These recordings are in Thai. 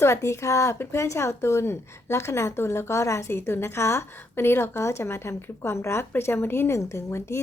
สวัสดีค่ะเพื่อนๆชาวตุลลัคนาตุลแล้วก็ราศีตุลนะคะ วันนี้เราก็จะมาทำคลิปความรักประจำวันที่ 1 ถึงวันที่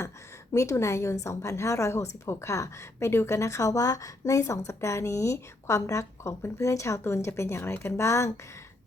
15 มิถุนายน 2566 ค่ะ ไปดูกันนะคะว่าใน 2 สัปดาห์นี้ ความรักของเพื่อนๆชาวตุลจะเป็นอย่างไรกันบ้าง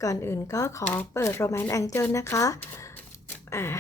ก่อนอื่นก็ขอเปิด Romance Angel นะคะ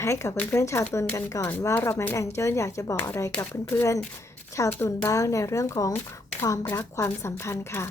ให้กับเพื่อนๆชาวตุลกันก่อนว่า Romance Angel อยากจะบอกอะไรกับเพื่อนๆชาวตุลบ้างในเรื่องของความรักความสัมพันธ์ค่ะ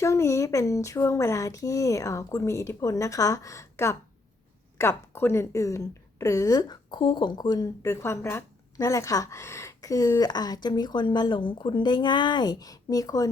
ช่วงนี้เป็นช่วงเวลาที่คุณมีอิทธิพลนะคะ กับกับคนอื่นๆ หรือคู่ของคุณหรือความรักนั่นแหละค่ะ คืออาจจะมีคนมาหลงคุณได้ง่าย มีคน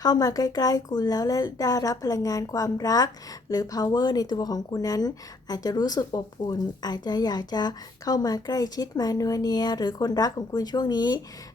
เข้ามาใกล้ ๆ คุณแล้วและได้รับพลังงานความรัก หรือ power ในตัวของคุณนั้น อาจจะรู้สึกอบอุ่น อาจจะอยากจะเข้ามาใกล้ชิดมานัวเนีย หรือคนรักของคุณช่วงนี้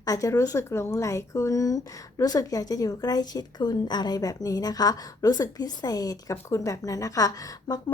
อาจจะรู้สึกหลงไหลคุณ รู้สึกอยากจะอยู่ใกล้ชิดคุณอะไรแบบนี้นะคะ รู้สึกพิเศษกับคุณแบบนั้นนะคะ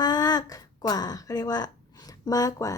มากๆกว่าเขาเรียกว่ามากกว่า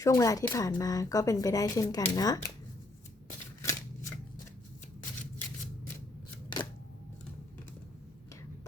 ช่วงเวลาที่ผ่านมาก็เป็นไปได้เช่นกันนะ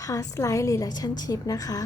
พาสไล i ์ e relationship นะคะ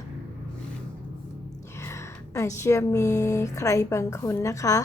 อาจจะมีใครบางคนนะคะ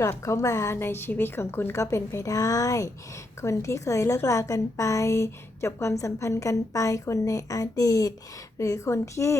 กลับเข้ามาในชีวิตของคุณก็เป็นไปได้ คนที่เคยเลิกลากันไป จบความสัมพันธ์กันไป คนในอดีต หรือคนที่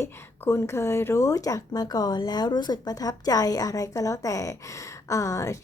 คุณเคยรู้จักมาก่อนแล้วรู้สึกประทับใจอะไรก็แล้วแต่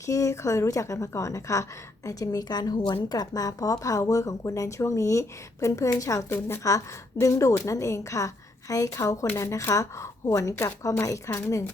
ที่เคยรู้จักกันมาก่อนนะคะ อาจจะมีการหวนกลับมาเพราะ power ของคุณนั้นช่วงนี้ เพื่อนๆชาวตุนนะคะ ดึงดูดนั่นเองค่ะ ให้เขาคนนั้นนะคะ หวนกลับเข้ามาอีกครั้งหนึ่ง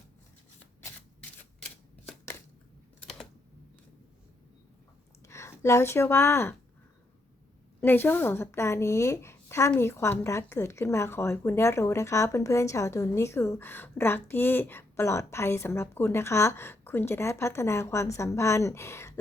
แล้วเชื่อว่า ในช่วงสองสัปดาห์นี้ ถ้ามีความรักเกิดขึ้นมาขอให้คุณได้รู้นะคะ เพื่อนๆชาวตุลนี่คือ รักที่ปลอดภัยสำหรับคุณนะคะ คุณจะได้พัฒนาความสัมพันธ์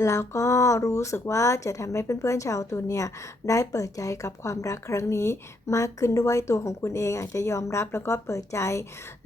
แล้วก็รู้สึกว่าจะทำให้เพื่อนๆชาวตุลเนี่ยได้เปิดใจกับความรักครั้งนี้ มากขึ้นด้วยตัวของคุณเองอาจจะยอมรับแล้วก็เปิดใจ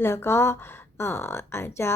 แล้วก็อาจจะ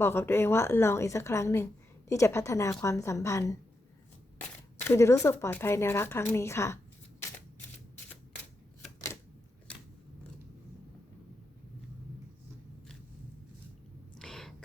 บอกกับตัวเองว่าลองอีกสักครั้งหนึ่งที่จะพัฒนาความสัมพันธ์ คุณจะรู้สึกปลอดภัยในรักครั้งนี้ค่ะ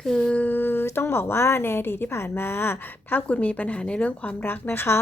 คือต้องบอกว่าในอดีตที่ผ่านมา ถ้าคุณมีปัญหาในเรื่องความรักนะคะ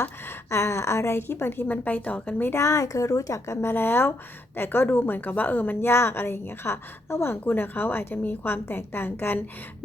อ่าอะไรที่บางทีมันไปต่อกันไม่ได้ เคยรู้จักกันมาแล้ว แต่ก็ดูเหมือนกับว่าเออมันยากอะไรอย่างเงี้ยค่ะ ระหว่างคุณกับเขาอาจจะมีความแตกต่างกัน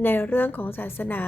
ในเรื่องของศาสนา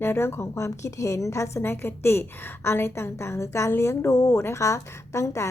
ในเรื่องของความคิดเห็นทัศนคติ อะไรต่างๆ หรือการเลี้ยงดูนะคะ ตั้งแต่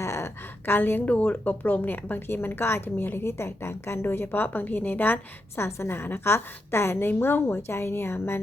การเลี้ยงดูอบรมเนี่ยบางทีมันก็อาจจะมีอะไรที่แตกต่างกัน โดยเฉพาะบางทีในด้านศาสนานะคะ แต่ในเมื่อหัวใจเนี่ยมัน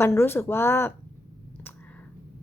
มันรู้สึกว่า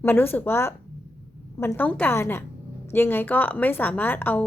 มันรู้สึกว่ามันต้องการอะยังไงก็ไม่สามารถเอา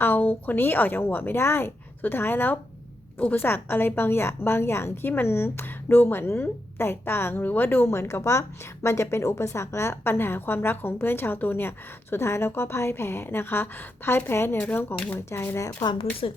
เอาคนนี้ออกจากหัวไม่ได้ สุดท้ายแล้วอุปสรรคอะไรบางอย่างบางอย่างที่มันดูเหมือนแตกต่าง หรือว่าดูเหมือนกับว่ามันจะเป็นอุปสรรคและปัญหาความรักของเพื่อนชาวตูเนี่ยสุดท้ายแล้วก็พ่ายแพ้นะคะพ่ายแพ้ในเรื่องของหัวใจและความรู้สึก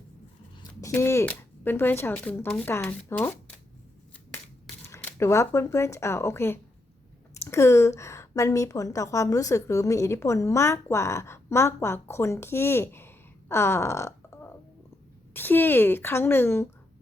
ที่เพื่อนๆชาวตุนต้องการเนาะหรือว่าเพื่อนๆเออโอเค คือ มันมีผลต่อความรู้สึกหรือมีอิทธิพลมากกว่ามากกว่าคนที่ที่ครั้งหนึ่ง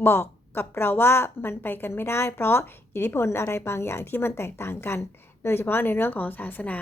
บอกกับเราว่ามันไปกันไม่ได้ เพราะอิทธิพลอะไรบางอย่างที่มันแตกต่างกัน โดยเฉพาะในเรื่องของศาสนา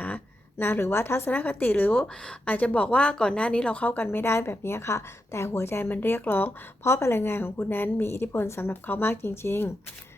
นะหรือว่าทัศนคติหรืออาจจะบอกว่าก่อนหน้านี้เราเข้ากันไม่ได้แบบนี้ค่ะ แต่หัวใจมันเรียกร้อง เพราะพลังงานของคุณนั้นมีอิทธิพลสำหรับเขามากจริง ๆ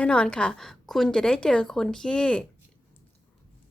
น่นอนค่ะ คุณจะได้เจอคนที่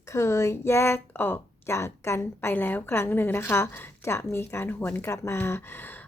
เคยแยกออกจากกันไปแล้วครั้งหนึ่งนะคะ จะมีการหวนกลับมา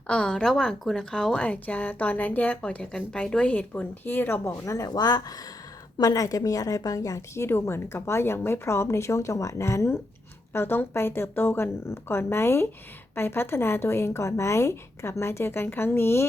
เอ่อระหว่างคุณเขาอาจจะตอนนั้นแยกออกจากกันไปด้วยเหตุผลที่เราบอกนั่นแหละว่า มันอาจจะมีอะไรบางอย่างที่ดูเหมือนกับว่ายังไม่พร้อมในช่วงจังหวะนั้น เราต้องไปเติบโตกันก่อนไหม ไปพัฒนาตัวเองก่อนไหม กลับมาเจอกันครั้งนี้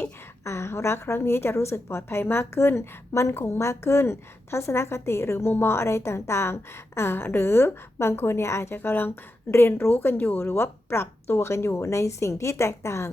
อ่ารักครั้งนี้จะรู้สึกปลอดภัยมากขึ้น มั่นคงมากขึ้น ทัศนคติหรือมุมมองอะไรต่างๆอ่าหรือบางคนเนี่ยอาจจะกำลังเรียนรู้กันอยู่ หรือว่าปรับตัวกันอยู่ในสิ่งที่แตกต่าง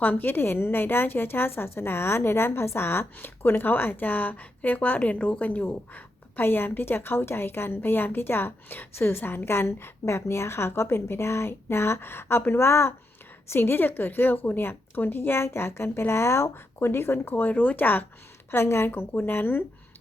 ความคิดเห็นในด้านเชื้อชาติศาสนา ในด้านภาษา คุณเขาอาจจะเรียกว่าเรียนรู้กันอยู่ พยายามที่จะเข้าใจกัน พยายามที่จะสื่อสารกันแบบนี้ค่ะก็เป็นไปได้นะคะเอาเป็นว่าสิ่งที่จะเกิดขึ้นกับคุณเนี่ยคนที่แยกจากกันไปแล้ว คนที่คุณเคยรู้จักพลังงานของคุณนั้น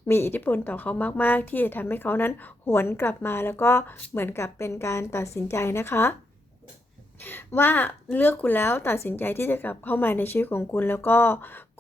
มีอิทธิพลต่อเขามาก ๆ ที่จะทำให้เขานั้นหวนกลับมาแล้วก็เหมือนกับเป็นการตัดสินใจนะคะ ว่าเลือกคุณแล้วตัดสินใจที่จะกลับเข้ามาในชีวิตของคุณ แล้วก็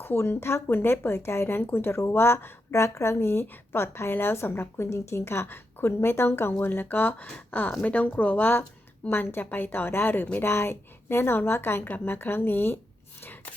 คุณถ้าคุณได้เปิดใจนั้นคุณจะรู้ว่ารักครั้งนี้ปลอดภัยแล้วสำหรับคุณจริง ๆ ค่ะ คุณไม่ต้องกังวลแล้วก็ไม่ต้องกลัวว่ามันจะไปต่อได้หรือไม่ได้ แน่นอนว่าการกลับมาครั้งนี้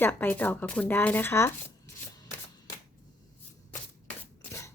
จะไปต่อกับคุณได้นะคะ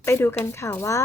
ไปดูกันค่ะว่า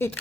อีก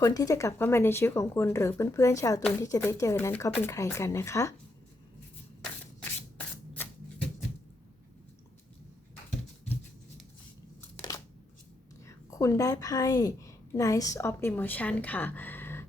คนที่จะกลับเข้ามาในชีวิตของคุณ หรือเพื่อนๆชาวตุลที่จะได้เจอนั้นเขาเป็นใครกันนะคะ คุณได้ไพ่ Knight of Emotion ค่ะ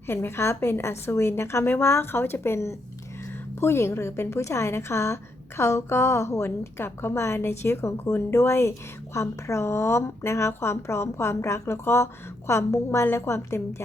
เห็นไหมคะ เป็นอัศวินนะคะ ไม่ว่าเขาจะเป็นผู้หญิงหรือเป็นผู้ชายนะคะ เขาก็หวนกลับเข้ามาในชีวิตของคุณด้วยความพร้อมนะคะ ความพร้อมความรักแล้วก็ความมุ่งมั่นและความเต็มใจ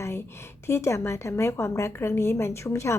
ที่จะมาทำให้ความรักครั้งนี้มันชุ่มฉ่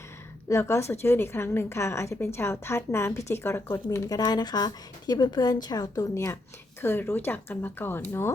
ำแล้วก็สดชื่นอีกครั้งหนึ่งค่ะ อาจจะเป็นชาวธาตุน้ำพิจิกกรกฎมีนก็ได้นะคะ ที่เพื่อนๆชาวตุลเนี่ยเคยรู้จักกันมาก่อนเนาะ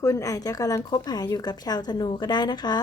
คุณอาจจะกำลังคบหาอยู่กับชาวธนูก็ได้นะคะ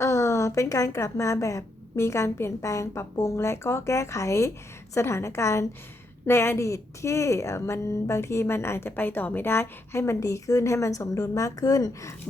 เออเป็นการกลับมาแบบ มีการเปลี่ยนแปลงปรับปรุง และก็แก้ไขสถานการณ์ในอดีตที่มันบางทีมันอาจจะไปต่อไม่ได้ ให้มันดีขึ้นให้มันสมดุลมากขึ้น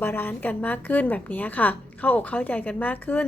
บาลานซ์กันมากขึ้นแบบนี้ค่ะ เข้าอกเข้าใจกันมากขึ้น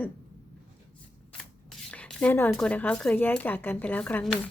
แน่นอนคุณนะคะเคยแยกจากกันไปแล้วครั้งหนึ่ง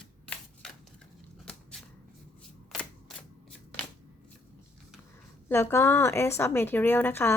แล้วก็ Ace of Material นะคะ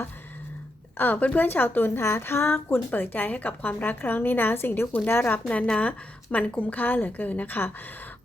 เพื่อนๆชาวตุลคะถ้าคุณเปิดใจให้กับความรักครั้งนี้นะ สิ่งที่คุณได้รับนั้นนะ มันคุ้มค่าเหลือเกินนะคะ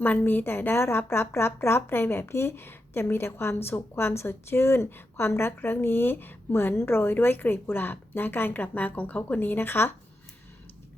มันมีแต่ได้รับรับรับรับในแบบที่จะมีแต่ความสุขความสดชื่น ความรักครั้งนี้เหมือนโรยด้วยกลีบกุหลาบนะการกลับมาของเขาคนนี้นะคะ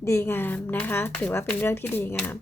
ดีงามนะคะ ถือว่าเป็นเรื่องที่ดีงาม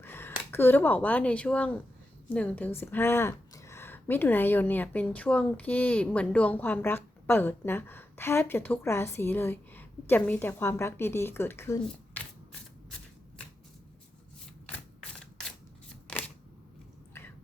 คือต้องบอกว่าในช่วง 1-15 มิถุนายนเนี่ยเป็นช่วงที่เหมือนดวงความรักเปิดนะ แทบจะทุกราศีเลย จะมีแต่ความรักดีๆเกิดขึ้น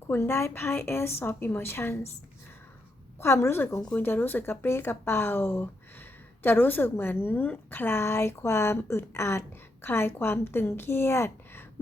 คุณได้ไพ่ Ace of Emotions ความรู้สึกของคุณจะรู้สึกกระปรี้กระเป๋า จะรู้สึกเหมือนคลายความอึดอัด คลายความตึงเครียด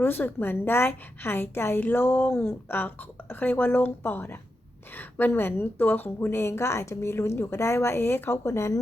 รู้สึกเหมือนได้หายใจโล่งเอ่อเขาเรียกว่าโล่งปอดอะ มันเหมือนตัวของคุณเองก็อาจจะมีลุ้นอยู่ก็ได้ว่า เอ๊ะเขาคนนั้น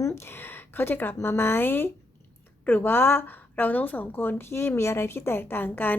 เขาจะกลับมาไหมหรือว่าเราต้องสองคนที่มีอะไรที่แตกต่างกัน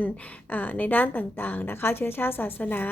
ในด้านต่างๆนะคะ เชื้อชาติศาสนา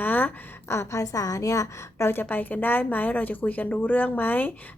ภาษาเนี่ยเราจะไปกันได้ไหม เราจะคุยกันรู้เรื่องไหม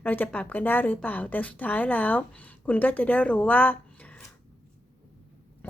เราจะปรับกันได้หรือเปล่าแต่สุดท้ายแล้ว คุณก็จะได้รู้ว่า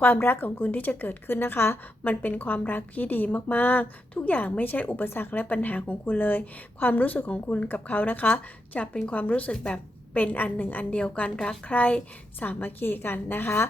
ความรักของคุณที่จะเกิดขึ้นนะคะ มันเป็นความรักที่ดีมากๆ ทุกอย่างไม่ใช่อุปสรรคและปัญหาของคุณเลย ความรู้สึกของคุณกับเขานะคะ จะเป็นความรู้สึกแบบเป็นอันหนึ่งอันเดียวกันรักใคร่สามัคคีกันนะคะ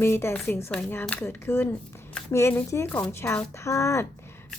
มีแต่สิ่งสวยงามเกิดขึ้น มี energy ของชาวธาตุ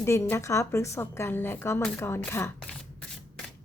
ดินนะคะพฤษภกันและก็มังกรค่ะ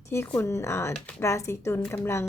ที่คุณราศีตุลกำลัง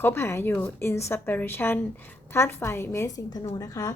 คบหาอยู่ inspiration ธาตุไฟเมษสิงธนูนะคะ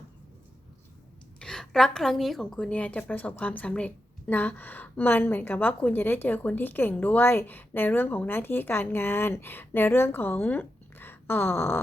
รักครั้งนี้ของคุณเนี่ยจะประสบความสำเร็จนะ มันเหมือนกับว่าคุณจะได้เจอคนที่เก่งด้วย ในเรื่องของหน้าที่การงาน ในเรื่องของออ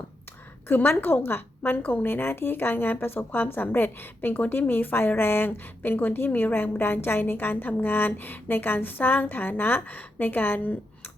คือมั่นคงค่ะ มั่นคงในหน้าที่การงานประสบความสำเร็จ เป็นคนที่มีไฟแรง เป็นคนที่มีแรงบันดาลใจในการทำงาน ในการสร้างฐานะ ในการ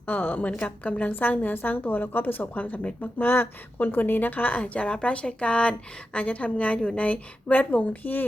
เอ่อเหมือนกับกำลังสร้างเนื้อสร้างตัวแล้วก็ประสบความสำเร็จมากๆ คนคนนี้นะคะอาจจะรับราชการ อาจจะทำงานอยู่ในแวดวงที่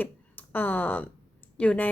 เอ่ออยู่ใน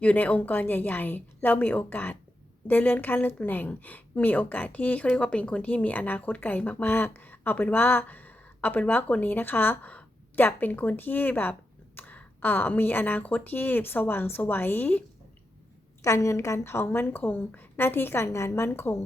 อยู่ในองค์กรใหญ่ ๆ แล้วมีโอกาสได้เลื่อนขั้นเลื่อนตำแหน่ง มีโอกาสที่เขาเรียกว่าเป็นคนที่มีอนาคตไกลมากๆ เอาเป็นว่า เอาเป็นว่าคนนี้นะคะ จะเป็นคนที่แบบมีอนาคตที่สว่างสวัย การเงินการทองมั่นคง หน้าที่การงานมั่นคง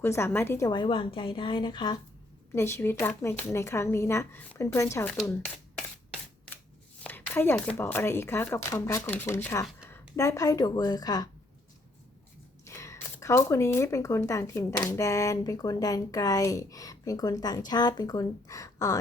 คุณสามารถที่จะไว้วางใจได้นะคะ ในชีวิตรักในในครั้งนี้นะ เพื่อนๆชาวตุลถ้าอยากจะบอกอะไรอีกคะกับความรักของคุณค่ะ ได้ไพ่เดอะเวอร์ค่ะ เขาคนนี้เป็นคนต่างถิ่นต่างแดน เป็นคนแดนไกล เป็นคนต่างชาติ เป็นคน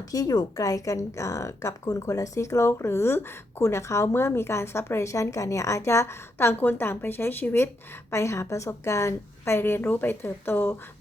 ที่อยู่ไกลกันกับคุณคนละซีกโลก หรือคุณกับเขาเมื่อมีการซับเรชันกันเนี่ยอาจจะต่างคนต่างไปใช้ชีวิต ไปหาประสบการณ์ไปเรียนรู้ไปเติบโต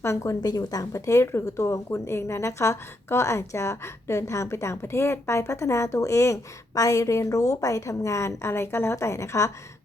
บางคนไปอยู่ต่างประเทศหรือตัวของคุณเองนะนะคะ ก็อาจจะเดินทางไปต่างประเทศ ไปพัฒนาตัวเอง ไปเรียนรู้ไปทำงานอะไรก็แล้วแต่นะคะ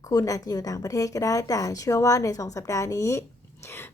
คุณอาจจะอยู่ต่างประเทศก็ได้ แต่เชื่อว่าในสองสัปดาห์นี้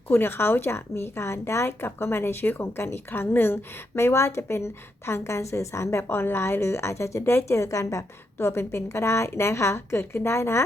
คุณกับเขาจะมีการได้กลับเข้ามาในชีวิตของกันอีกครั้งหนึ่ง ไม่ว่าจะเป็นทางการสื่อสารแบบออนไลน์ หรืออาจจะจะได้เจอกันแบบตัวเป็นๆก็ได้นะคะ เกิดขึ้นได้นะ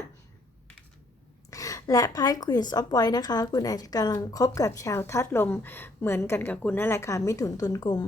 และไพ่ Queen of w h i t e นะคะ คุณอาจจะกำลังคบกับชาวธาตุลมเหมือนกันกับคุณนั่นแหละค่ะ มิถุนตุลกลุ่ม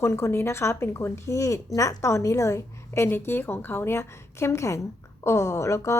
คนคนนี้นะคะเป็นคนที่ณตอนนี้เลย energy ของเขาเนี่ยเข้มแข็งโอ้แล้วก็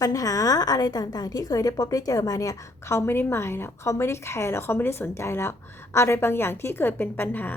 ปัญหาอะไรต่างๆ ที่เคยได้พบได้เจอมาเนี่ยเขาไม่ได้หมายแล้วเขาไม่ได้แคร์แล้วเขาไม่ได้สนใจแล้ว อะไรบางอย่างที่เคยเป็นปัญหา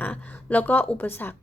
แล้วก็อุปสรรค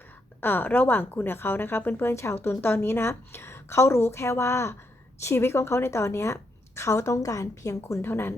ระหว่างคุณกับเขานะคะ เพื่อนๆชาวตุลตอนนี้นะเขารู้แค่ว่าชีวิตของเขาในตอนนี้เขาต้องการเพียงคุณเท่านั้น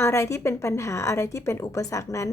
อะไรที่เป็นปัญหาอะไรที่เป็นอุปสรรคนั้น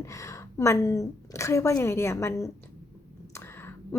มันเรียกว่ายังไงเดียมัน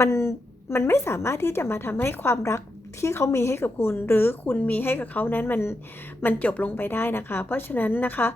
มันมันไม่สามารถที่จะมาทำให้ความรัก ที่เขามีให้กับคุณ หรือคุณมีให้กับเขานั้นมันมันจบลงไปได้นะคะ เพราะฉะนั้นนะคะ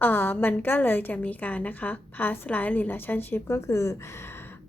เอ่อมันก็เลยจะมีการนะคะ past life relationship ก็คือ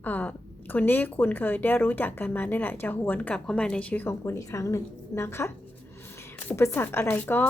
เอ่อคนที่คุณเคยได้รู้จักกันมานี่แหละจะหวนกลับเข้ามาในชีวิตของคุณอีกครั้งหนึ่งนะคะ อุปสรรคอะไรก็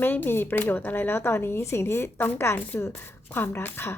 ไม่มีประโยชน์อะไรแล้วตอนนี้สิ่งที่ต้องการคือความรักค่ะ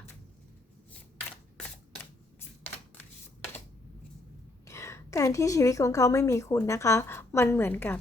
การที่ชีวิตของเขาไม่มีคุณนะคะ มันเหมือนกับ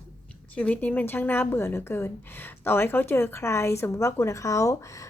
ชีวิตนี้มันช่างน่าเบื่อเหลือเกิน ต่อให้เขาเจอใคร สมมติว่าคุณกับเขา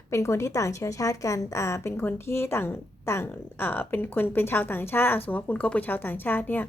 เป็นคนที่ต่างเชื้อชาติกันอ่าเป็นคนที่ต่างต่างอ่าเป็นคนเป็นชาวต่างชาติสมมติว่าคุณคบกับชาวต่างชาติเนี่ย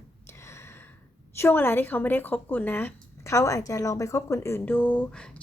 ช่วงเวลาที่เขาไม่ได้คบคุณนะ เขาอาจจะลองไปคบคนอื่นดู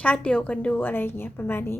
ชาติเดียวกันดูอะไรอย่างเงี้ยประมาณนี้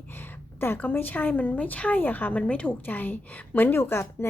แต่ก็ไม่ใช่ มันไม่ใช่อะค่ะ มันไม่ถูกใจ เหมือนอยู่กับใน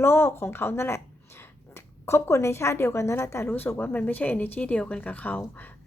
โลกของเขานั่นแหละ คบคนในชาติเดียวกันนั่นแหละแต่รู้สึกว่ามันไม่ใช่ energy เดียวกันกับเขา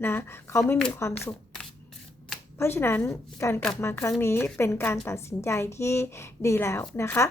นะเขาไม่มีความสุข เพราะฉะนั้นการกลับมาครั้งนี้เป็นการตัดสินใจที่ดีแล้วนะคะ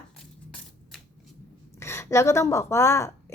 แล้วก็ต้องบอกว่า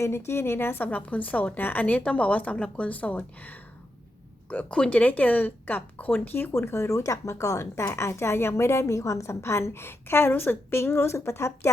energy นี้นะสำหรับคนโสดนะ อันนี้ต้องบอกว่าสำหรับคนโสด คุณจะได้เจอกับคนที่คุณเคยรู้จักมาก่อน แต่อาจจะยังไม่ได้มีความสัมพันธ์ แค่รู้สึกปิ๊ง รู้สึกประทับใจ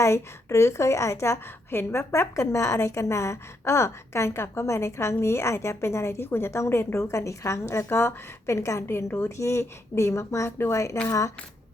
หรือเคยอาจจะเห็นแวบๆกันมาอะไรกันมา เออการกลับเข้ามาในครั้งนี้อาจจะเป็นอะไรที่คุณจะต้องเรียนรู้กันอีกครั้ง แล้วก็เป็นการเรียนรู้ที่ดีมากๆด้วยนะคะ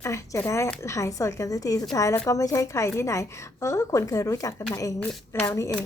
อะจะได้หายโสดกันสักทีสุดท้ายแล้วก็ไม่ใช่ใครที่ไหน เออคนเคยรู้จักกันมาเองนี่แล้วนี่เอง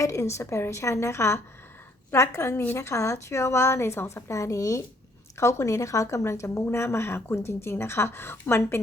e d Inspiration นะคะ รักครั้งนี้นะคะ เชื่อว่าใน 2 สัปดาห์นี้ เขาคนนี้นะคะกำลังจะมุ่งหน้ามาหาคุณจริง ๆนะคะ มันเป็น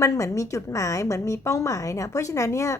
มันเหมือนมีจุดหมายเหมือนมีเป้าหมายนะ เพราะฉะนั้นเนี่ย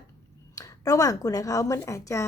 ระหว่างคุณนะคะมันอาจจะ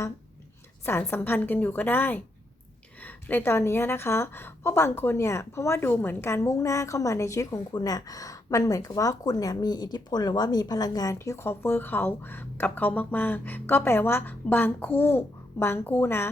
สารสัมพันธ์กันอยู่ก็ได้ ในตอนนี้นะคะ เพราะบางคนเนี่ยเพราะว่าดูเหมือนการมุ่งหน้าเข้ามาในชีวิตของคุณน่ะมันเหมือนกับว่าคุณเนี่ยมีอิทธิพลหรือว่ามีพลังงานที่ cover เขากับเขามากๆ ก็แปลว่าบางคู่บางคู่นะ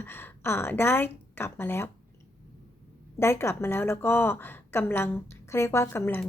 อ่าได้กลับมาแล้ว ได้กลับมาแล้วแล้วก็กำลังเขาเรียกว่ากำลัง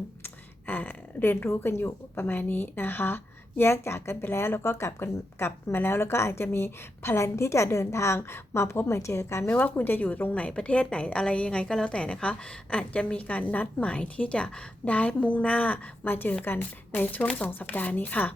เรียนรู้กันอยู่ประมาณนี้นะคะ แยกจากกันไปแล้ว แล้วก็กลับกันกลับมาแล้ว แล้วก็อาจจะมีแพลนที่จะเดินทางมาพบมาเจอกัน ไม่ว่าคุณจะอยู่ตรงไหนประเทศไหนอะไรยังไงก็แล้วแต่นะคะ อาจจะมีการนัดหมายที่จะได้มุ่งหน้ามาเจอกันในช่วงสองสัปดาห์นี้ค่ะ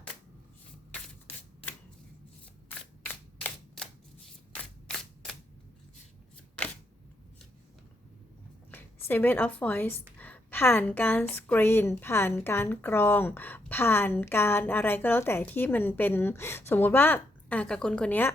Seven of Voice ผ่านการสกรีน ผ่านการกรอง ผ่านการอะไรก็แล้วแต่ที่มันเป็นสมมุติว่าอะกับคนคนนี้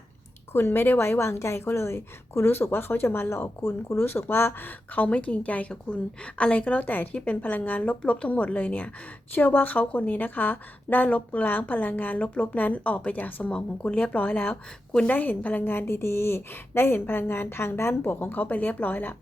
คุณไม่ได้ไว้วางใจเขาเลย คุณรู้สึกว่าเขาจะมาหลอกคุณ คุณรู้สึกว่าเขาไม่จริงใจกับคุณ อะไรก็แล้วแต่ที่เป็นพลังงานลบๆทั้งหมดเลยเนี่ย เชื่อว่าเขาคนนี้นะคะ ได้ลบล้างพลังงานลบๆนั้นออกไปจากสมองของคุณเรียบร้อยแล้ว คุณได้เห็นพลังงานดีๆ ได้เห็นพลังงานทางด้านบวกของเขาไปเรียบร้อยแล้ว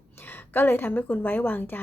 ก็เลยทำให้คุณไว้วางใจ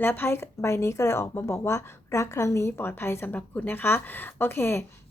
และไพ่ใบนี้ก็เลยออกมาบอกว่ารักครั้งนี้ปลอดภัยสำหรับคุณนะคะ โอเค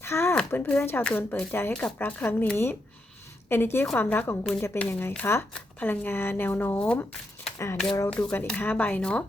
ถ้าเพื่อนๆชาวตุลเปิดใจให้กับรักครั้งนี้ energy ความรักของคุณจะเป็นยังไงคะ พลังงานแนวโน้ม อ่า เดี๋ยวเราดูกันอีก 5 ใบเนาะ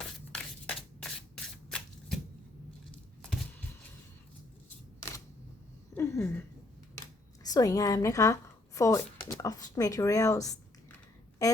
สวยงามนะคะ four of materials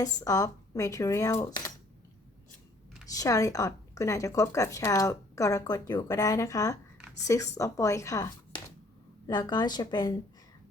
S of materials chariot คุณอาจจะคบกับชาวกรกฎอยู่ก็ได้นะคะ six of boy ค่ะ แล้วก็จะเป็น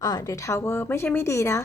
เอ่อ the tower ไม่ใช่ไม่ดีนะ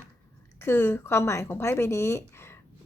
คือความหมายของไพ่ใบนี้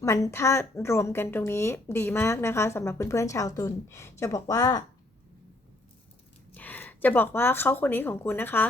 มันถ้ารวมกันตรงนี้ดีมากนะคะสำหรับเพื่อนๆชาวตุลจะบอกว่า จะบอกว่าเขาคนนี้ของคุณนะคะ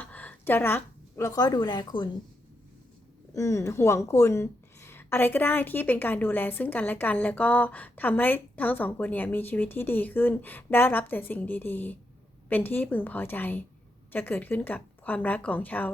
จะรักแล้วก็ดูแลคุณ อืมห่วงคุณ อะไรก็ได้ที่เป็นการดูแลซึ่งกันและกัน แล้วก็ทำให้ทั้งสองคนเนี่ยมีชีวิตที่ดีขึ้น ได้รับแต่สิ่งดีๆ เป็นที่พึงพอใจ จะเกิดขึ้นกับความรักของชาว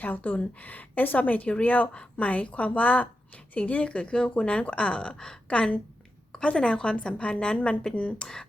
ชาวตุล e s o material หมายความว่าสิ่งที่จะเกิดขึ้นกับคุณนั้นการพัฒนาความสัมพันธ์นั้นมันเป็น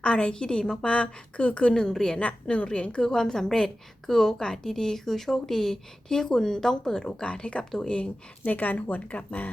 อะไรที่ดีมากๆ คือคือหนึ่งเหรียญอะหนึ่งเหรียญคือความสำเร็จ คือโอกาสดีๆ คือโชคดี ที่คุณต้องเปิดโอกาสให้กับตัวเอง ในการหวนกลับมา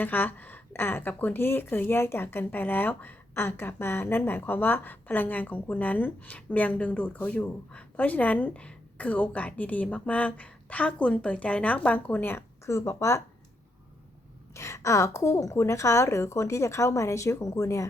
นะคะกับคนที่เคยแยกจากกันไปแล้วกลับมานั่นหมายความว่าพลังงานของคุณนั้นยังดึงดูดเขาอยู่ เพราะฉะนั้นคือโอกาสดีๆ มากๆ ถ้าคุณเปิดใจนะบางคนเนี่ยคือบอกว่าอ่าคู่ของคุณนะคะ หรือคนที่จะเข้ามาในชีวิตของคุณเนี่ย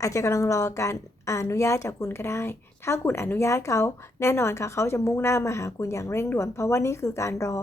อาจจะกำลังรอการอนุญาตจากคุณก็ได้ ถ้าคุณอนุญาตเขาแน่นอนค่ะเขาจะมุ่งหน้ามาหาคุณอย่างเร่งด่วน เพราะว่านี่คือการรอ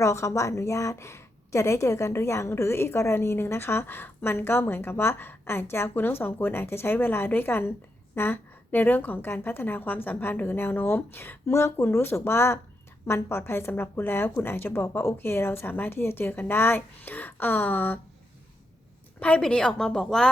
รอคำว่าอนุญาต จะได้เจอกันหรือยังหรืออีกกรณีหนึ่งนะคะ มันก็เหมือนกับว่าอาจจะคุณทั้งสองคนอาจจะใช้เวลาด้วยกันนะในเรื่องของการพัฒนาความสัมพันธ์หรือแนวโน้ม เมื่อคุณรู้สึกว่ามันปลอดภัยสำหรับคุณแล้ว คุณอาจจะบอกว่าโอเคเราสามารถที่จะเจอกันได้ไพ่ใบนี้ออกมาบอกว่า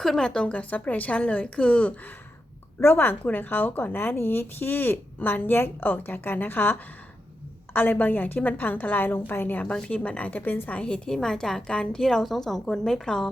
ขึ้นมาตรงกับ separation เลยคือระหว่างคุณกับเขาก่อนหน้านี้ที่มันแยกออกจากกันนะคะ อะไรบางอย่างที่มันพังทลายลงไปเนี่ย บางทีมันอาจจะเป็นสาเหตุที่มาจากการที่เราทั้งสองคนไม่พร้อม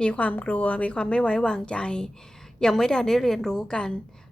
มีความกลัว มีความไม่ไว้วางใจ ยังไม่ได้ได้เรียนรู้กัน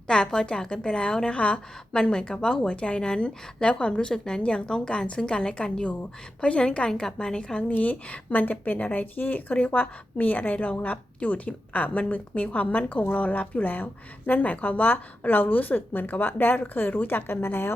แต่พอจากกันไปแล้วนะคะ มันเหมือนกับว่าหัวใจนั้น และความรู้สึกนั้นยังต้องการซึ่งกันและกันอยู่ เพราะฉะนั้นการกลับมาในครั้งนี้ มันจะเป็นอะไรที่เขาเรียกว่ามีอะไรรองรับอยู่ที่อ่ามันมีความมั่นคงรองรับอยู่แล้ว นั่นหมายความว่าเรารู้สึกเหมือนกับว่าได้เคยรู้จักกันมาแล้ว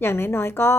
อย่างน้อยๆก็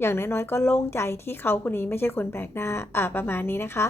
อย่างน้อยๆก็โล่งใจที่เขาคนนี้ไม่ใช่คนแปลกหน้าอ่าประมาณนี้นะคะ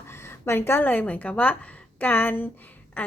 มันก็เลยเหมือนกับว่าการ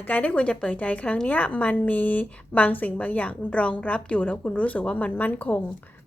การที่คุณจะเปิดใจครั้งนี้มันมีบางสิ่งบางอย่างรองรับอยู่แล้วคุณรู้สึกว่ามันมั่นคง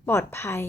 ปลอดภัย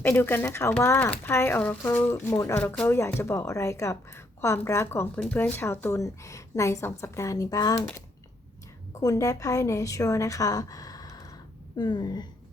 ไปดูกันนะคะว่าไพ่ Oracle Moon Oracle อยากจะบอกอะไรกับความรักของเพื่อนๆชาวตุลใน 2 สัปดาห์นี้บ้าง คุณได้ไพ่ Nature นะคะ อืม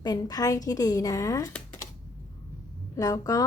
เป็นไพ่ที่ดีนะ แล้วก็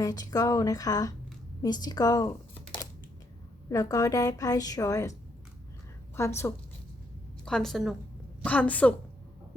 Magical นะคะ Mystical แล้วก็ได้ไพ่ Choice ความสุข ความสนุก ความสุข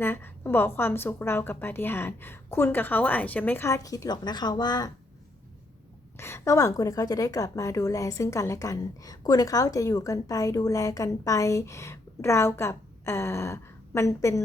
นะบอกความสุขเรากับปาฏิหาริย์คุณกับเขาอาจจะไม่คาดคิดหรอกนะคะว่า ระหว่างคุณกับเขาจะได้กลับมาดูแลซึ่งกันและกัน คุณกับเขาจะอยู่กันไปดูแลกันไปราวกับมันเป็น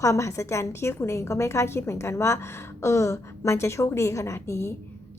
ความมหัศจรรย์ที่คุณเองก็ไม่คาดคิดเหมือนกันว่า เออ มันจะโชคดีขนาดนี้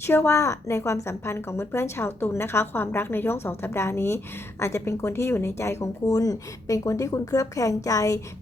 เชื่อว่าในความสัมพันธ์ของเพื่อนๆชาวตุลนนะคะ ความรักในช่วงสองสัปดาห์นี้ อาจจะเป็นคนที่อยู่ในใจของคุณ เป็นคนที่คุณเคลือบแคลงใจ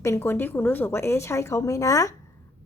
เป็นคนที่คุณรู้สึกว่าเอ๊ะใช่เขาไหมนะ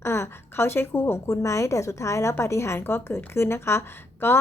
อ่าเขาใช่คู่ของคุณไหมแต่สุดท้ายแล้วปาฏิหาริย์ก็เกิดขึ้นนะคะ ก็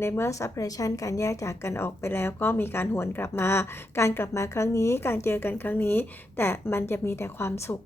ในเมื่อ separation การแยกจากกันออกไปแล้วก็มีการหวนกลับมา การกลับมาครั้งนี้ การเจอกันครั้งนี้ แต่มันจะมีแต่ความสุข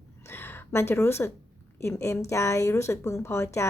มันจะรู้สึก อิ่มเอมใจ รู้สึกพึงพอใจ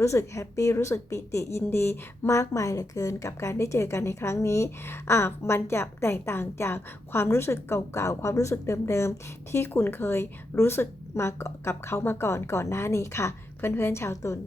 รู้สึกแฮปปี้ รู้สึกปิติยินดีมากมายเหลือเกิน กับการได้เจอกันในครั้งนี้อ่ามันจะแตกต่างจากความรู้สึกเก่าๆ ความรู้สึกเดิมๆ ที่คุณเคยรู้สึกมากับเขามาก่อนก่อนหน้านี้ค่ะ เพื่อนๆชาวตุน